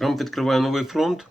Трамп відкриває новий фронт.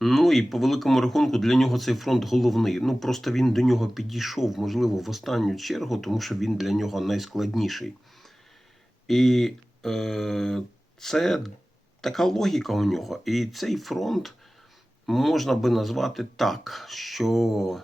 Ну і по великому рахунку для нього цей фронт головний. Ну просто він до нього підійшов, можливо, в останню чергу, тому що він для нього найскладніший. І е, це така логіка у нього. І цей фронт можна би назвати так, що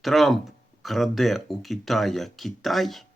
Трамп краде у Китая Китай,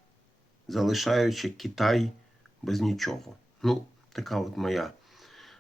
залишаючи Китай без нічого. Ну, така от моя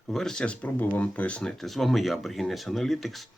версія. Спробую вам пояснити. З вами я, Бергінець Аналітикс,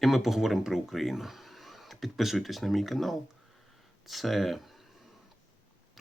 і ми поговоримо про Україну. Підписуйтесь на мій канал. Це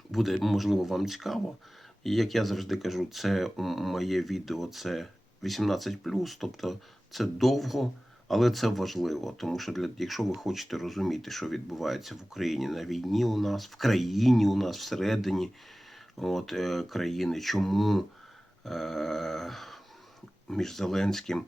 буде, можливо, вам цікаво. І як я завжди кажу, це моє відео це 18, тобто це довго, але це важливо. Тому що для, якщо ви хочете розуміти, що відбувається в Україні на війні у нас, в країні у нас, всередині от, е, країни, чому між Зеленським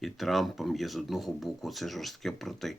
і Трампом є з одного боку це жорстке проти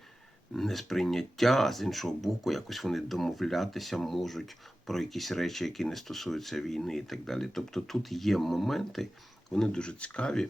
несприйняття, а з іншого боку, якось вони домовлятися можуть про якісь речі, які не стосуються війни і так далі. Тобто тут є моменти, вони дуже цікаві.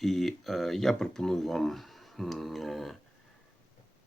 І е, я пропоную вам е,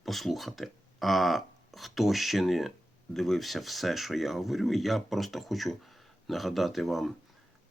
послухати. А хто ще не дивився все, що я говорю, я просто хочу нагадати вам,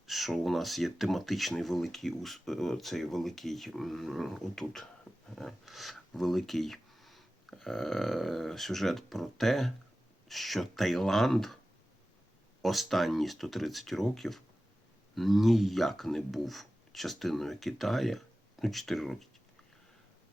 що у нас є тематичний великий е, цей великий отут е, великий е, сюжет про те, що Таїланд останні 130 років ніяк не був частиною Китаю, ну 4 роки.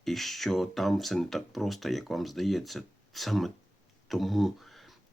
І що там все не так просто, як вам здається. Саме тому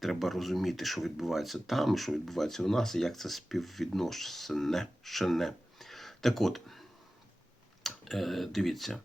треба розуміти, що відбувається там, і що відбувається у нас, і як це співвідносне, ще не. Так от, е, дивіться.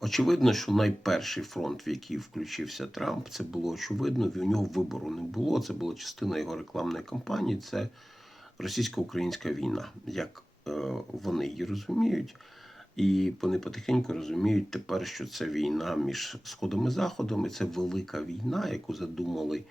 Очевидно, що найперший фронт, в який включився Трамп, це було очевидно. В нього вибору не було. Це була частина його рекламної кампанії. Це російсько-українська війна, як е, вони її розуміють. І вони потихеньку розуміють тепер, що це війна між Сходом і Заходом, і це велика війна, яку задумали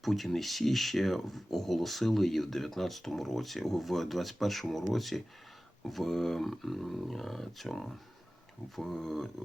Путін і Сі ще в- оголосили її в 19-му році, в 21-му році, в е, цьому в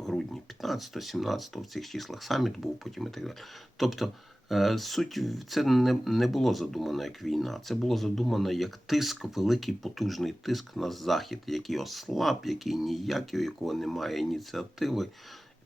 грудні 15 17 в цих числах. Саміт був потім і так далі. Тобто е, суть в- це не, не було задумано як війна, це було задумано як тиск, великий потужний тиск на захід, який ослаб, який ніякий, у якого немає ініціативи.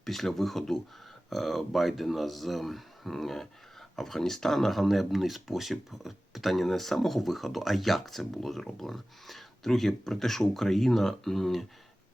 Після виходу е, Байдена з Афганістана ганебний спосіб. Питання не самого виходу, а як це було зроблено. Друге, про те, що Україна,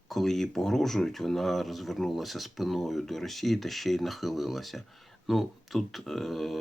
коли їй погрожують, вона розвернулася спиною до Росії та ще й нахилилася. Ну тут е,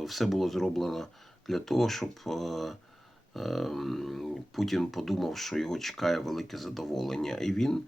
все було зроблено для того, щоб е, ем, Путін подумав, що його чекає велике задоволення, і він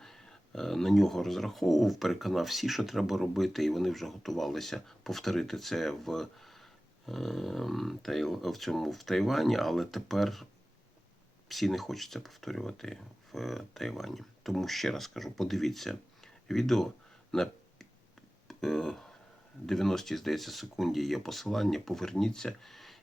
е, на нього розраховував, переконав всі, що треба робити, і вони вже готувалися повторити це в, в цьому в Тайвані, але тепер всі не хочуть це повторювати в Тайвані. Тому ще раз кажу, подивіться відео на е, 90, здається, секунді є посилання, поверніться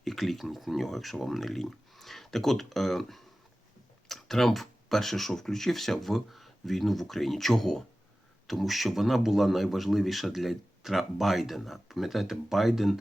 і клікніть на нього, якщо вам не лінь. Так от, е, Трамп перше, що включився в війну в Україні. Чого? Тому що вона була найважливіша для Байдена. Пам'ятаєте, Байден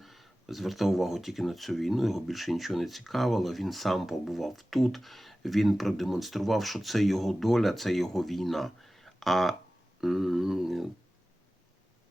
звертав увагу тільки на цю війну, його більше нічого не цікавило. Він сам побував тут, він продемонстрував, що це його доля, це його війна. А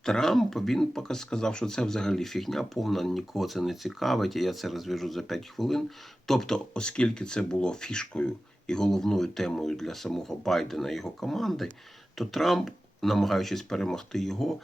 Трамп він поки сказав, що це взагалі фігня повна, нікого це не цікавить, і я це розв'яжу за 5 хвилин. Тобто, оскільки це було фішкою і головною темою для самого Байдена і його команди, то Трамп, намагаючись перемогти його,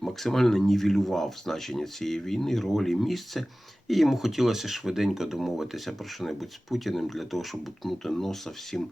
максимально нівелював значення цієї війни, ролі, місце, і йому хотілося швиденько домовитися про що-небудь з Путіним для того, щоб утнути носа всім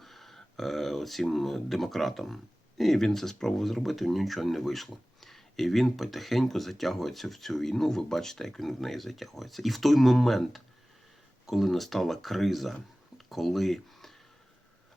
е, цим демократам. І він це спробував зробити, в нього нічого не вийшло. І він потихеньку затягується в цю війну. Ви бачите, як він в неї затягується. І в той момент, коли настала криза, коли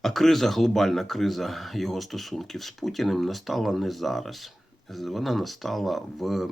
а криза, глобальна криза його стосунків з Путіним настала не зараз. Вона настала в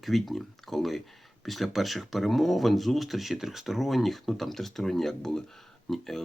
квітні, коли після перших перемовин, зустрічей трьохсторонніх, ну там тристоронні як були, е,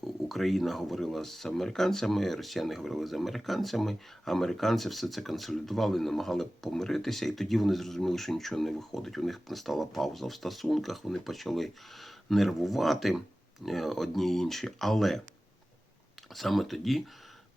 Україна говорила з американцями, росіяни говорили з американцями, а американці все це консолідували, намагали помиритися, і тоді вони зрозуміли, що нічого не виходить. У них настала пауза в стосунках, вони почали нервувати е, одні й інші. Але саме тоді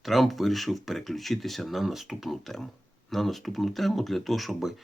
Трамп вирішив переключитися на наступну тему. На наступну тему для того, щоб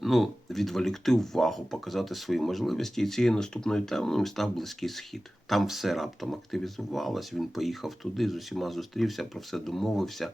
ну, відволікти увагу, показати свої можливості. І цією наступною темою став Близький Схід. Там все раптом активізувалось. Він поїхав туди, з усіма зустрівся, про все домовився,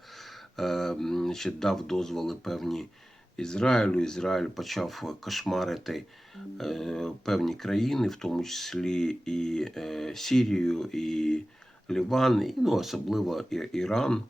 е, м, дав дозволи певні Ізраїлю. Ізраїль почав кошмарити е, певні країни, в тому числі і е, Сірію, і Ліван, ну, особливо Іран.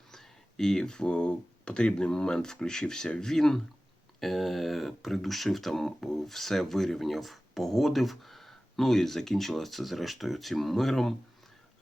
І в потрібний момент включився він, е, придушив там е, все, вирівняв, погодив. Ну і закінчилося це зрештою цим миром,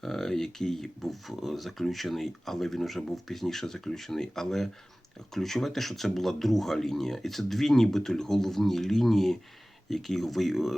е, який був заключений, але він вже був пізніше заключений. Але ключове те, що це була друга лінія. І це дві нібито головні лінії, які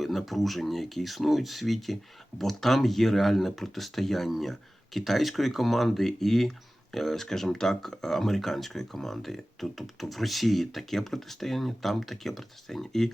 напруження, які існують в світі, бо там є реальне протистояння китайської команди і, е, скажімо так, американської команди. Тобто в Росії таке протистояння, там таке протистояння. І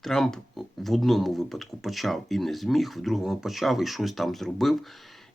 Трамп в одному випадку почав і не зміг, в другому почав і щось там зробив,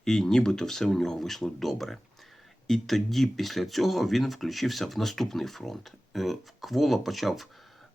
і нібито все у нього вийшло добре. І тоді, після цього, він включився в наступний фронт. Е, Квола почав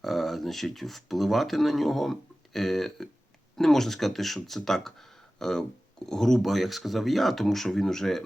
е, значить, впливати на нього. Не можна сказати, що це так грубо, як сказав я, тому що він вже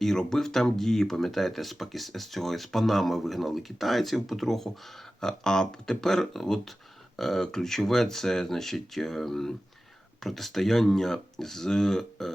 і робив там дії. Пам'ятаєте, з з цього з Панами вигнали китайців потроху. А- тепер, от е, ключове, це значить. ем, Протистояння з е,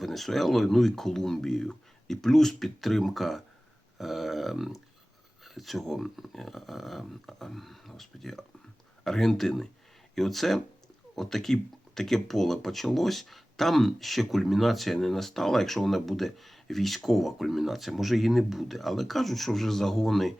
Венесуелою, ну і Колумбією, і плюс підтримка е, цього е, е, е, господі, Аргентини. І оце от такі, таке поле почалось. Там ще кульмінація не настала. Якщо вона буде військова кульмінація, може її не буде. Але кажуть, що вже загони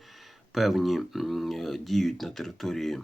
певні е, діють на території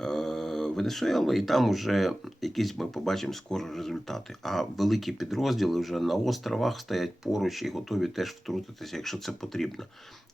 е, Венесуели, і там вже якісь ми побачимо скоро результати. А великі підрозділи вже на островах стоять поруч і готові теж втрутитися, якщо це потрібно.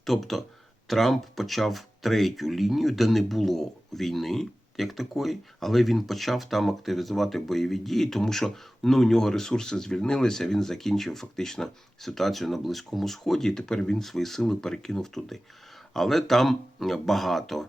Тобто Трамп почав третю лінію, де не було війни. Як такої, але він почав там активізувати бойові дії, тому що ну, у нього ресурси звільнилися. Він закінчив фактично ситуацію на Близькому Сході, і тепер він свої сили перекинув туди. Але там багато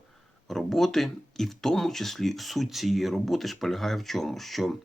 роботи, і в тому числі суть цієї роботи ж полягає в чому? Що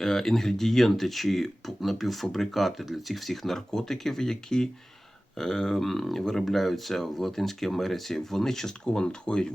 е, інгредієнти чи напівфабрикати для цих всіх наркотиків, які е, виробляються в Латинській Америці, вони частково надходять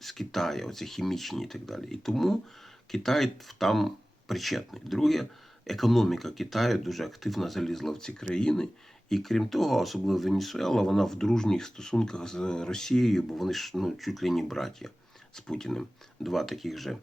з Китаю, оці хімічні і так далі. І тому Китай там причетний. Друге, економіка Китаю дуже активно залізла в ці країни. І крім того, особливо Венесуела, вона в дружніх стосунках з Росією, бо вони ж ну, чуть ли не браття з Путіним. Два таких же.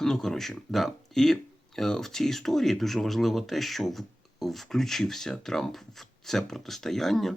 Ну, коротше, да. І е, в цій історії дуже важливо те, що в, включився Трамп в це протистояння,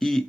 і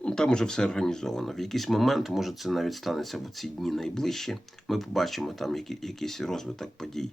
ну, там уже все організовано. В якийсь момент, може, це навіть станеться в ці дні найближчі. Ми побачимо там якийсь розвиток подій,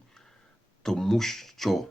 тому що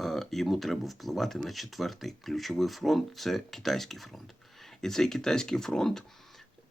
е, йому треба впливати на четвертий ключовий фронт це китайський фронт. І цей китайський фронт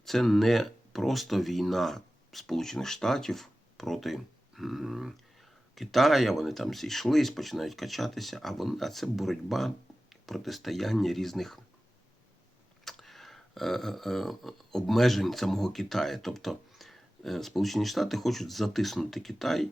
це не просто війна Сполучених Штатів проти Китая. Вони там зійшлись, починають качатися, а, вони, а це боротьба, протистояння різних е, е, обмежень самого Китаю. Тобто е, Сполучені Штати хочуть затиснути Китай.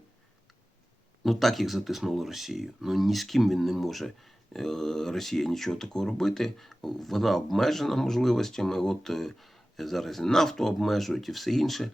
Ну, так їх затиснуло Росію. Ну ні з ким він не може. е, Росія нічого такого робити. Вона обмежена можливостями. От е, зараз нафту обмежують і все інше.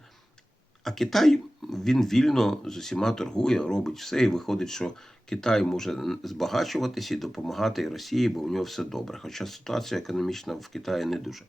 А Китай він вільно з усіма торгує, робить все, і виходить, що Китай може збагачуватися і допомагати Росії, бо у нього все добре. Хоча ситуація економічна в Китаї не дуже.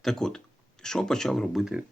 Так от, що почав робити?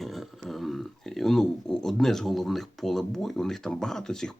е, ем, Ну, одне з головних поле бою, у них там багато цих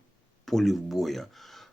полів боя,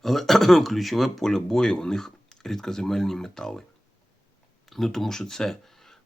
але ключове поле бою у них рідкоземельні метали. Ну, тому що це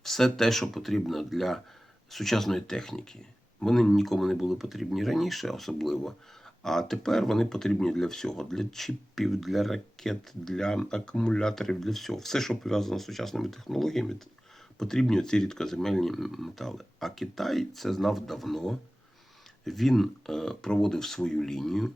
все те, що потрібно для сучасної техніки. Вони нікому не були потрібні раніше, особливо. А тепер вони потрібні для всього: для чіпів, для ракет, для акумуляторів, для всього. Все, що пов'язано з сучасними технологіями, потрібні ці рідкоземельні метали. А Китай це знав давно. Він е, проводив свою лінію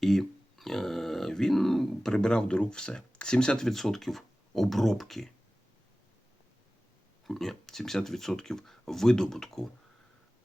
і е, він прибирав до рук все. 70% обробки, ні, 70% видобутку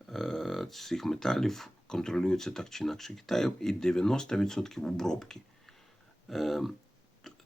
е, цих металів контролюється так чи інакше Китаєм, і 90% обробки.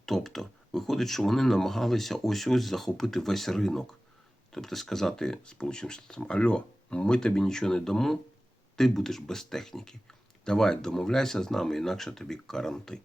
Тобто, виходить, що вони намагалися ось ось захопити весь ринок. Тобто сказати Сполученим Штатам: Альо, ми тобі нічого не дамо, ти будеш без техніки. Давай домовляйся з нами, інакше тобі каранти.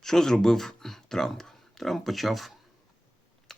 Що зробив Трамп? Трамп почав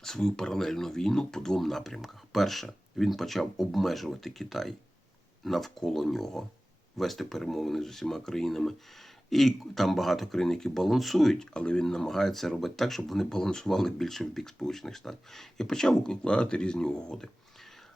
свою паралельну війну по двом напрямках. Перше, він почав обмежувати Китай навколо нього, вести перемовини з усіма країнами. І там багато країн, які балансують, але він намагається робити так, щоб вони балансували більше в бік Сполучених Штатів. І почав укладати різні угоди.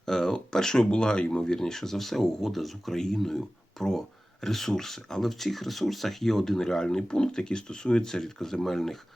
Е, Першою була, ймовірніше за все, угода з Україною про ресурси. Але в цих ресурсах є один реальний пункт, який стосується рідкоземельних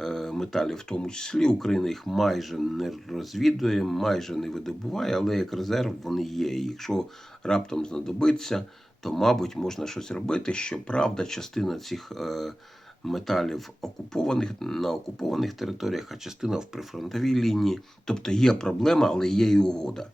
е, металів, в тому числі Україна їх майже не розвідує, майже не видобуває, але як резерв вони є. І якщо раптом знадобиться, то, мабуть, можна щось робити. Щоправда, частина цих е, металів окупованих на окупованих територіях, а частина в прифронтовій лінії. Тобто є проблема, але є і угода.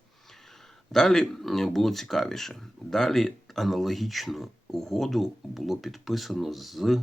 Далі е, було цікавіше. Далі аналогічну угоду було підписано з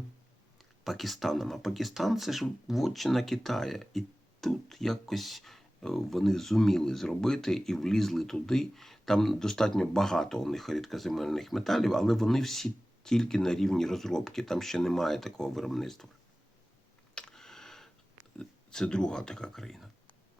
Пакистаном. А Пакистан це ж вотчина Китая. І тут якось е, вони зуміли зробити і влізли туди. Там достатньо багато у них рідкоземельних металів, але вони всі тільки на рівні розробки. Там ще немає такого виробництва. Це друга така країна.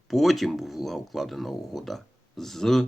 Потім була укладена угода з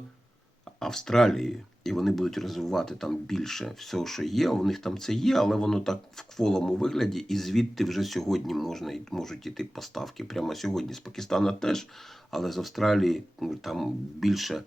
Австралією, і вони будуть розвивати там більше всього, що є. У них там це є, але воно так в кволому вигляді, і звідти вже сьогодні можна можуть іти поставки. Прямо сьогодні з Пакистана теж, але з Австралії ну, там більше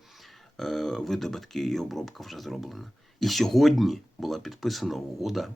видобутки і обробка вже зроблена. І сьогодні була підписана угода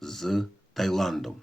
з Таїландом.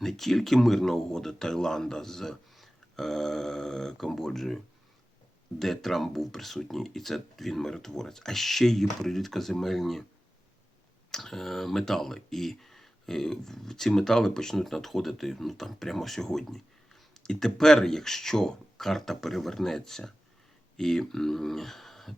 Не тільки мирна угода Таїланда з е, Камбоджею, де Трамп був присутній, і це він миротворець, а ще є про рідкоземельні е, метали. І е, ці метали почнуть надходити ну, там, прямо сьогодні. І тепер, якщо карта перевернеться, і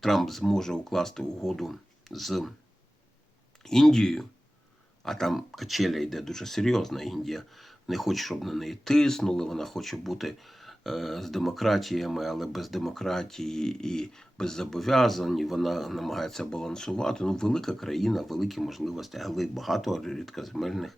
Трамп зможе укласти угоду з Індією, а там качеля йде дуже серйозна. Індія не хоче, щоб на неї тиснули. Вона хоче бути е, з демократіями, але без демократії і без зобов'язань. Вона намагається балансувати. Ну, велика країна, великі можливості, але багато рідкоземельних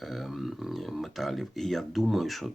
ем, металів. І я думаю, що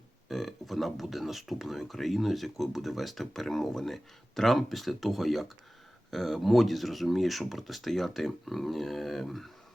вона буде наступною країною, з якою буде вести перемовини Трамп після того, як е, моді зрозуміє, що протистояти е,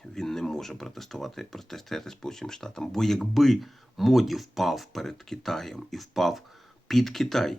він не може протестувати протистояти Сполученим Штатам. Бо якби моді впав перед Китаєм і впав під Китай,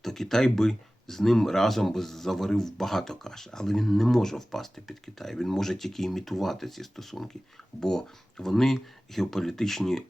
то Китай би з ним разом би заварив багато каші. Але він не може впасти під Китай. Він може тільки імітувати ці стосунки, бо вони геополітичні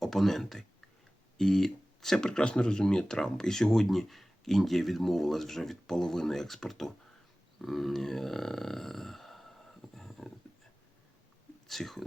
опоненти. І це прекрасно розуміє Трамп. І сьогодні Індія відмовилась вже від половини експорту е, цих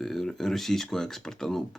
е, російського експорту. Ну,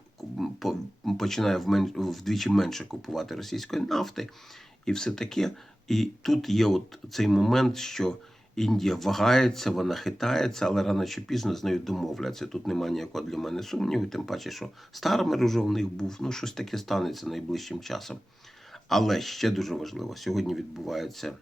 по- починає вдвічі менше купувати російської нафти і все таке. І тут є от цей момент, що Індія вагається, вона хитається, але рано чи пізно з нею домовляться. Тут немає ніякого для мене сумніву, тим паче, що Стармер уже в них був, ну щось таке станеться найближчим часом. Але ще дуже важливо, сьогодні відбувається,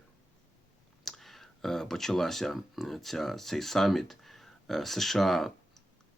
е, почалася е, ця, цей саміт е, США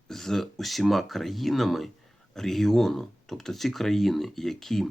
з усіма країнами регіону. Тобто ці країни, які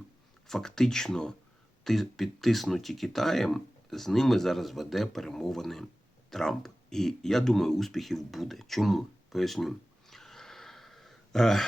фактично підтиснуті Китаєм, з ними зараз веде перемовини Трамп. І я думаю, успіхів буде. Чому? Поясню. Е, е,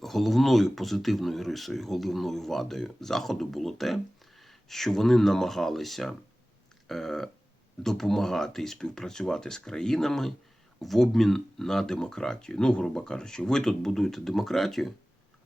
головною позитивною рисою, головною вадою Заходу було те, що вони намагалися е, допомагати і співпрацювати з країнами в обмін на демократію. Ну, грубо кажучи, ви тут будуєте демократію,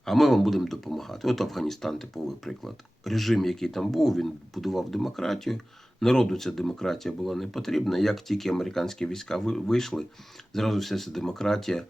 а ми вам будемо допомагати. От Афганістан, типовий приклад. Режим, який там був, він будував демократію. Народу ця демократія була не потрібна. Як тільки американські війська вийшли, зразу вся ця демократія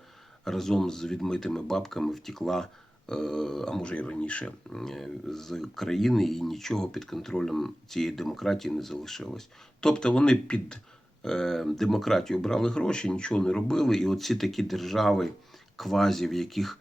разом з відмитими бабками втекла, е, а може і раніше, е, з країни, і нічого під контролем цієї демократії не залишилось. Тобто вони під е, демократію брали гроші, нічого не робили. І оці такі держави, квазі, в яких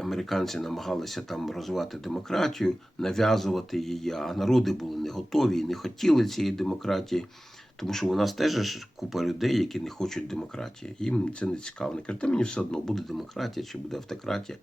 американці намагалися там розвивати демократію, нав'язувати її, а народи були не готові і не хотіли цієї демократії. Тому що у нас теж купа людей, які не хочуть демократії. Їм це не цікаво. Вони кажуть, мені все одно буде демократія чи буде автократія.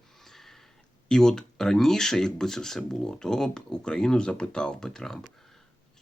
І от раніше, якби це все було, то б Україну запитав би Трамп.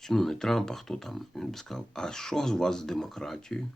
Ну, не Трамп, а хто там. Він би сказав, а що з вас з демократією?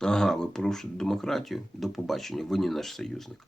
Ага, ви порушуєте демократію? До побачення, ви не наш союзник.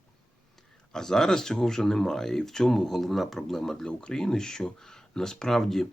А зараз цього вже немає. І в цьому головна проблема для України, що насправді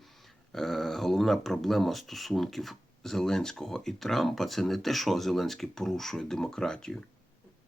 е, головна проблема стосунків Зеленського і Трампа це не те, що Зеленський порушує демократію,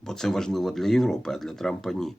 бо це важливо для Європи, а для Трампа ні.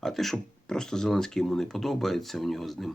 А те, що просто Зеленський йому не подобається, у нього з ним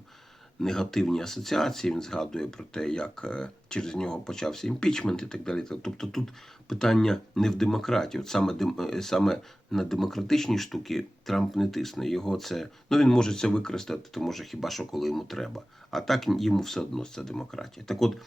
негативні асоціації. Він згадує про те, як е, через нього почався імпічмент і так далі. Тобто тут питання не в демократії. Саме, е, саме на демократичні штуки Трамп не тисне. Його це ну він може це використати, то може хіба що коли йому треба. А так йому все одно це демократія. Так от,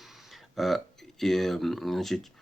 е, е, значить,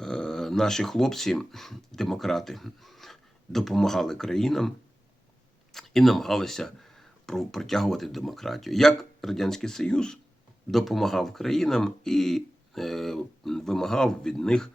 е, наші хлопці, демократи, допомагали країнам і намагалися протягувати демократію. Як Радянський Союз допомагав країнам і е, вимагав від них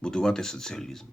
будувати соціалізм.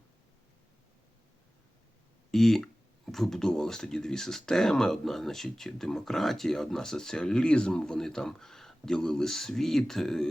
І вибудовувалися тоді дві системи: одна, значить, демократія, одна соціалізм. Вони там ділили світ, е,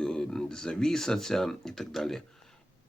завіса ця і так далі.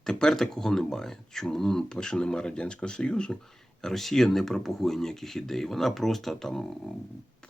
Тепер такого немає. Чому? Ну, перше, немає Радянського Союзу. Росія не пропагує ніяких ідей. Вона просто там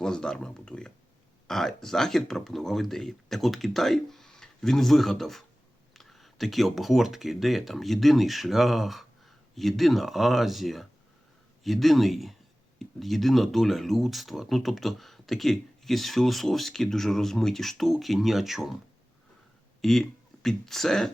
плацдарми будує. А Захід пропонував ідеї. Так от Китай він вигадав такі обгортки ідеї, там єдиний шлях, єдина Азія, єдиний, єдина доля людства. Ну, тобто такі якісь філософські, дуже розмиті штуки ні о чому. І під це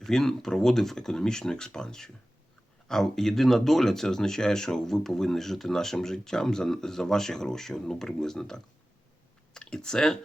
він проводив економічну експансію. А єдина доля це означає, що ви повинні жити нашим життям за, за ваші гроші. Ну, приблизно так. І це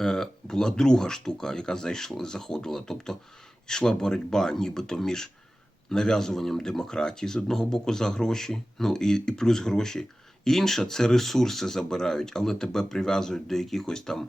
е, була друга штука, яка зайшла, заходила. Тобто йшла боротьба нібито між нав'язуванням демократії з одного боку за гроші, ну і, і плюс гроші. Інша це ресурси забирають, але тебе прив'язують до якихось там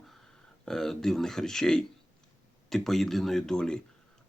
е, дивних речей, типу єдиної долі.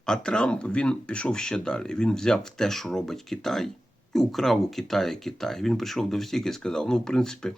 А Трамп він пішов ще далі. Він взяв те, що робить Китай, і украв у Китаї Китай. Він прийшов до всіх і сказав: ну, в принципі,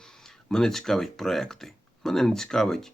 мене цікавить проекти. Мене не цікавить,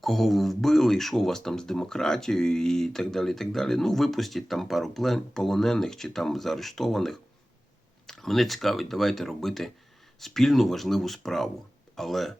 кого ви вбили, і що у вас там з демократією, і так далі. і так далі. Ну, випустіть там пару плен- полонених чи там заарештованих. Мене цікавить, давайте робити спільну важливу справу. Але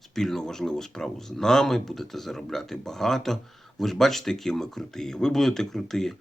спільну важливу справу з нами, будете заробляти багато. Ви ж бачите, які ми круті. Ви будете круті.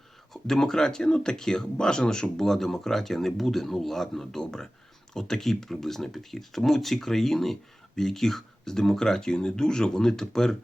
Демократія, ну таке. Бажано, щоб була демократія, не буде. Ну ладно, добре. От такий приблизно підхід. Тому ці країни, в яких з демократією не дуже, вони тепер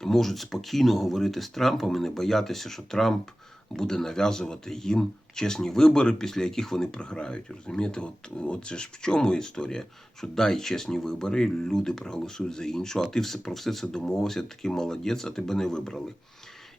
можуть спокійно говорити з Трампом і не боятися, що Трамп буде нав'язувати їм чесні вибори, після яких вони програють. Розумієте, от, от це ж в чому історія? Що дай чесні вибори, люди проголосують за іншу, а ти все про все це домовився, такий молодець, а тебе не вибрали.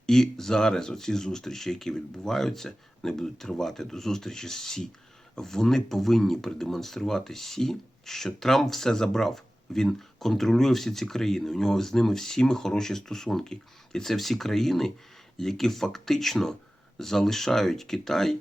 І зараз оці зустрічі, які відбуваються, вони будуть тривати до зустрічі з Сі. Вони повинні продемонструвати Сі, що Трамп все забрав. Він контролює всі ці країни. У нього з ними всіми хороші стосунки. І це всі країни, які фактично залишають Китай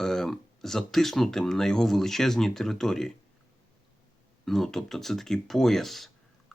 е, затиснутим на його величезній території. Ну, тобто, це такий пояс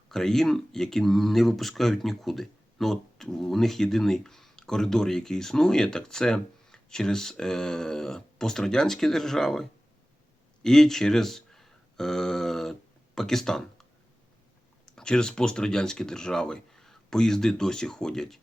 країн, які не випускають нікуди. Ну, от у них єдиний коридор, який існує, так це через е, пострадянські держави і через е, Пакистан. Через пострадянські держави поїзди досі ходять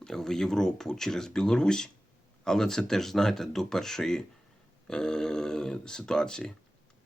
в Європу через Білорусь, але це теж, знаєте, до першої е, ситуації.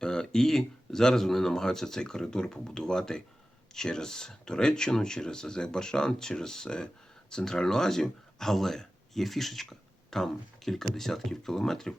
Е, і зараз вони намагаються цей коридор побудувати через Туреччину, через Азербайджан, через е, Центральну Азію. Але є фішечка, там кілька десятків кілометрів,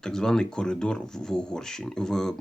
так званий коридор в Угорщині, в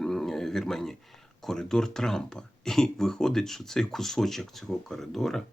Вірменії, коридор Трампа. І виходить, що цей кусочок цього коридора,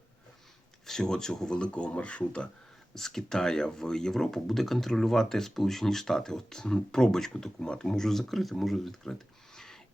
всього цього великого маршрута з Китая в Європу буде контролювати Сполучені Штати. От пробочку таку мати, можу закрити, можу відкрити.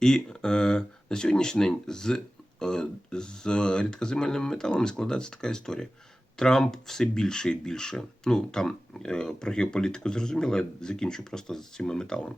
І е, на сьогоднішній день з, е, з рідкоземельними металами складається така історія. Трамп все більше і більше. Ну там е, про геополітику зрозуміло, я закінчу просто з цими металами.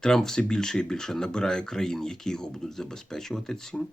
Трамп все більше і більше набирає країн, які його будуть забезпечувати цим.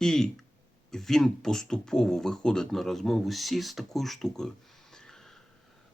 І він поступово виходить на розмову сі з такою штукою.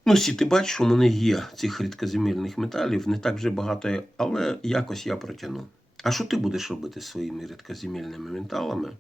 Ну, сі, ти бачиш, у мене є цих рідкоземельних металів, не так вже багато, але якось я протягну. А що ти будеш робити зі своїми рідкоземельними металами,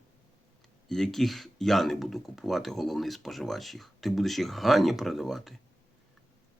яких я не буду купувати, головний споживач їх? Ти будеш їх Гані продавати?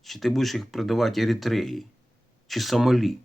Чи ти будеш їх продавати Еритреї? Чи Сомалі?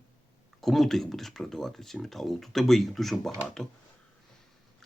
Кому ти їх будеш продавати, ці метали? От у тебе їх дуже багато.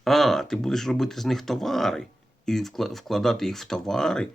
А, ти будеш робити з них товари і вкладати їх в товари,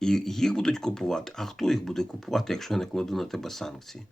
і їх будуть купувати. А хто їх буде купувати, якщо я не кладу на тебе санкції?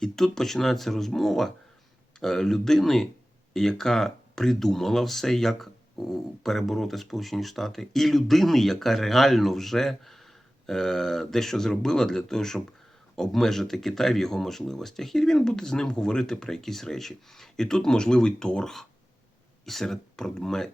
І тут починається розмова е, людини, яка придумала все, як перебороти Сполучені Штати, і людини, яка реально вже е, дещо зробила для того, щоб обмежити Китай в його можливостях. І він буде з ним говорити про якісь речі. І тут можливий торг. І серед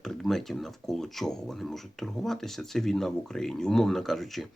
предметів, навколо чого вони можуть торгуватися, це війна в Україні. Умовно кажучи,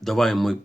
давай ми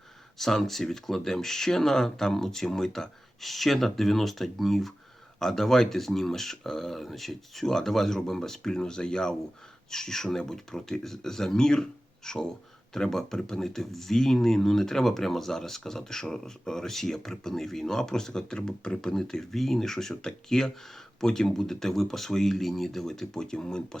санкції відкладемо ще на там оці мита ще на 90 днів. А давай ти знімеш е, значить, цю, а давай зробимо спільну заяву чи що-небудь проти за мір, що треба припинити війни. Ну не треба прямо зараз сказати, що Росія припини війну, а просто треба припинити війни, щось отаке. Потім будете ви по своїй лінії дивити, потім ми по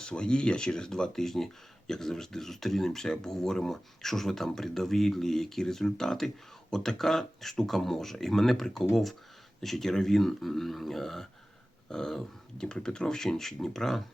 своїй. А через два тижні, як завжди, зустрінемося обговоримо, що ж ви там придавили, які результати. Отака штука може. І мене приколов, значить, Равін Дніпропетровщини чи Дніпра.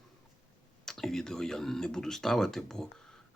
Відео я не буду ставити, бо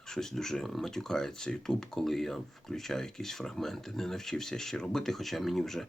щось дуже матюкається Ютуб, коли я включаю якісь фрагменти. Не навчився ще робити, хоча мені вже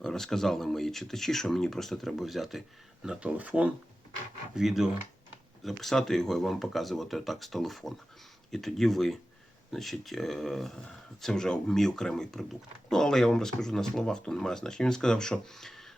розказали мої читачі, що мені просто треба взяти на телефон відео, записати його і вам показувати отак з телефона. І тоді ви, значить, е, це вже мій окремий продукт. Ну, але я вам розкажу на словах, то немає значення. Він сказав, що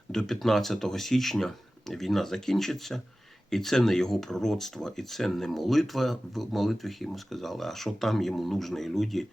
до 15 січня війна закінчиться. І це не його пророцтво, і це не молитва в молитвах йому сказали, а що там йому нужні люди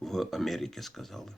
в Америці сказали.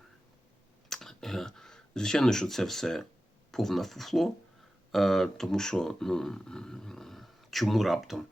Звичайно, що це все повне фуфло, е, тому що ну, чому раптом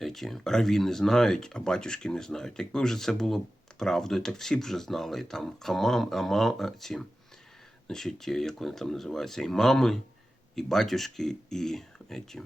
ці равіни знають, а батюшки не знають. Якби вже це було правдою, так всі б вже знали. Там хамам, ама, е, ці, значить, е, як вони там називаються, і мами, і батюшки, і ці,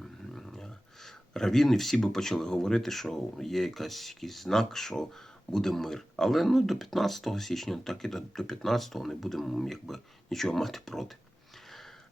равіни всі би почали говорити, що є якась, якийсь знак, що буде мир. Але ну, до 15 січня, так і до, до 15-го не будемо якби, нічого мати проти.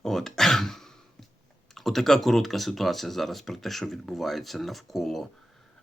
От. Отака коротка ситуація зараз про те, що відбувається навколо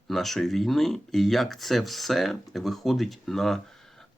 нашої війни, і як це все виходить на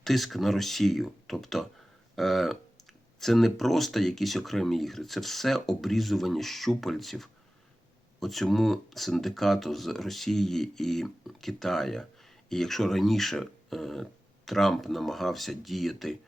тиск на Росію. Тобто е, це не просто якісь окремі ігри, це все обрізування щупальців оцьому синдикату з Росії і Китая. І якщо раніше е, Трамп намагався діяти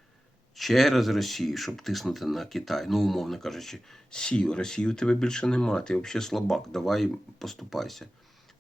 через Росію, щоб тиснути на Китай, ну, умовно кажучи, сі, Росії у тебе більше нема, ти взагалі слабак, давай поступайся.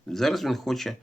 Зараз він хоче е,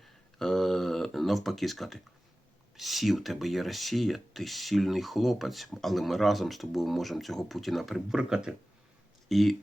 навпаки сказати: Сі, у тебе є Росія, ти сильний хлопець, але ми разом з тобою можемо цього Путіна прибрикати і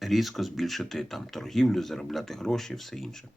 різко збільшити там торгівлю, заробляти гроші і все інше.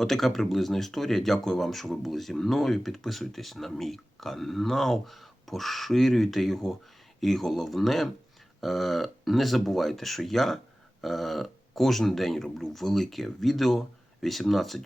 Отака приблизна історія. Дякую вам, що ви були зі мною. Підписуйтесь на мій канал, поширюйте його. І головне, е, не забувайте, що я е, кожен день роблю велике відео 18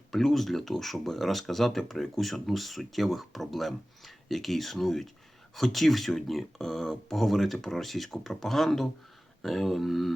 для того, щоб розказати про якусь одну з суттєвих проблем, які існують. Хотів сьогодні е, поговорити про російську пропаганду,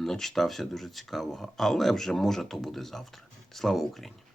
начитався дуже цікавого, але вже може то буде завтра. Слава Україні!